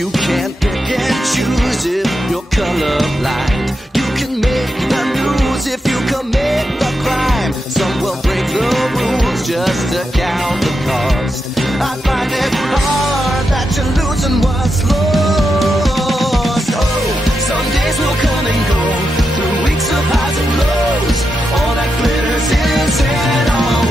You can't pick and choose if you're colorblind. You can make the news if you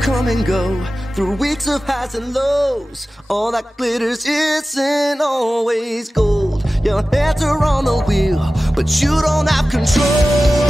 come and go through weeks of highs and lows. All that glitters isn't always gold. Your hands are on the wheel, but you don't have control.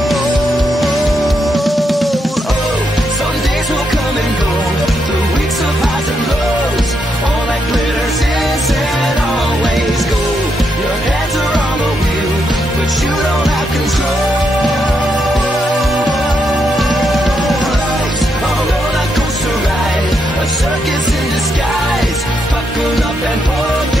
hold you.